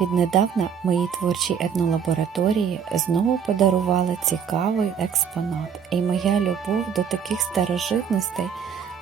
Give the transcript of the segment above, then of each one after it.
Віднедавна моїй творчій етнолабораторії знову подарували цікавий експонат, і моя любов до таких старожитностей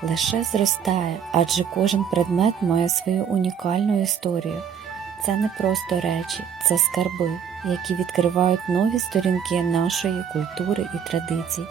лише зростає, адже кожен предмет має свою унікальну історію. Це не просто речі, це скарби, які відкривають нові сторінки нашої культури і традицій.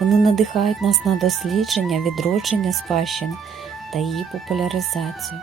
Вони надихають нас на дослідження, відродження спадщини та її популяризацію.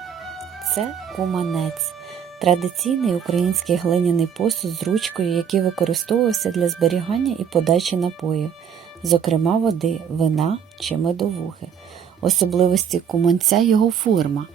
Це куманець. Традиційний український глиняний посуд з ручкою, який використовувався для зберігання і подачі напоїв, зокрема води, вина чи медовухи. Особливості куманця його форма.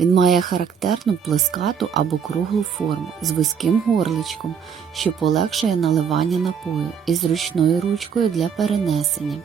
Він має характерну плескату або круглу форму з вузьким горличком, що полегшує наливання напою і зручною ручкою для перенесення.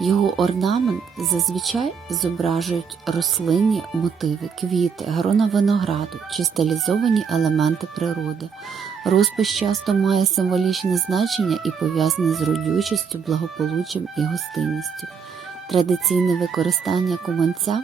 Його орнамент зазвичай зображують рослинні мотиви, квіти, грона винограду чи стилізовані елементи природи. Розпис часто має символічне значення і пов'язане з родючістю, благополуччям і гостинністю. Традиційне використання куманця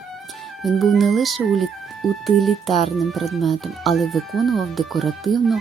він був не лише утилітарним предметом, але виконував декоративну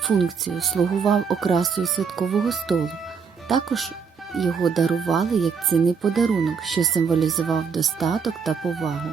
функцію, слугував окрасою святкового столу. Також його дарували як цінний подарунок, що символізував достаток та повагу.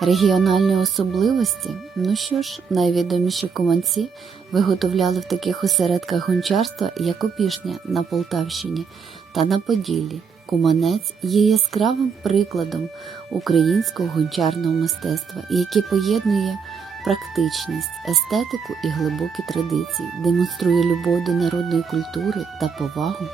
Регіональні особливості, ну що ж, найвідоміші куманці виготовляли в таких осередках гончарства, як Опішня на Полтавщині та на Поділлі. Куманець є яскравим прикладом українського гончарного мистецтва, яке поєднує практичність, естетику і глибокі традиції, демонструє любов до народної культури та повагу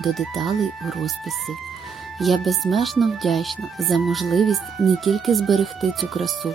до деталей у розписі. Я безмежно вдячна за можливість не тільки зберегти цю красу,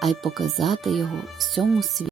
а й показати його всьому світу.